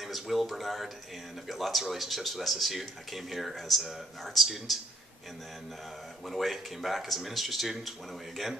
name is Will Bernard, and I've got lots of relationships with SSU. I came here as a, an art student, and then uh, went away, came back as a ministry student, went away again,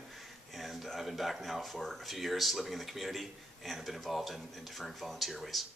and I've been back now for a few years living in the community, and I've been involved in, in different volunteer ways.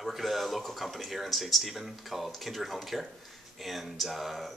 I work at a local company here in St. Stephen called Kindred Home Care, and uh,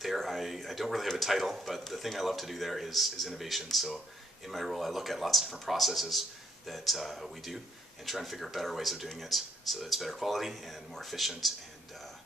there I, I don't really have a title, but the thing I love to do there is, is innovation. So in my role, I look at lots of different processes that uh, we do and try and figure out better ways of doing it so that it's better quality and more efficient and, uh,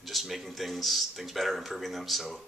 and just making things things better, improving them. So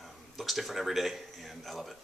um, looks different every day, and I love it.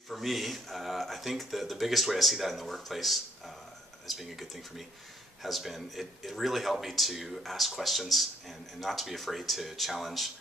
For me, uh, I think the, the biggest way I see that in the workplace uh, as being a good thing for me has been it, it really helped me to ask questions and, and not to be afraid to challenge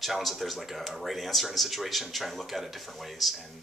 challenge that there's like a, a, right answer in a situation, try and look at it different ways and,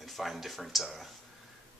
and find different, uh,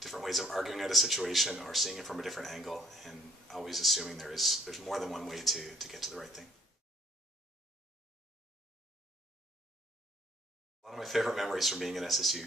different ways of arguing at a situation or seeing it from a different angle and always assuming there is, there's more than one way to, to get to the right thing. One of my favorite memories from being at SSU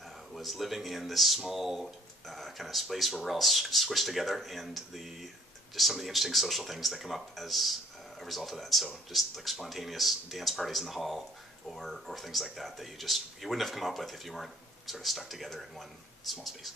uh, was living in this small uh, kind of space where we're all squished together and the just some of the interesting social things that come up as result of that. So just like spontaneous dance parties in the hall or, or things like that that you just you wouldn't have come up with if you weren't sort of stuck together in one small space.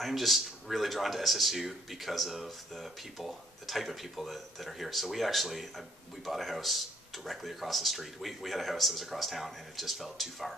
I'm just really drawn to SSU because of the people, the type of people that, that are here. So we actually, I, we bought a house directly across the street. We, we had a house that was across town and it just felt too far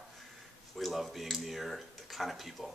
we love being near the kind of people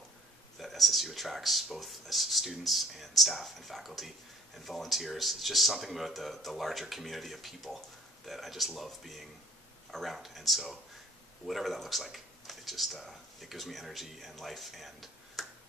that SSU attracts, both as students and staff and faculty and volunteers. It's just something about the, the larger community of people that I just love being around. And so whatever that looks like, it just, uh, it gives me energy and life and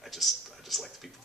I just, I just like the people.